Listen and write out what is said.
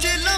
जिला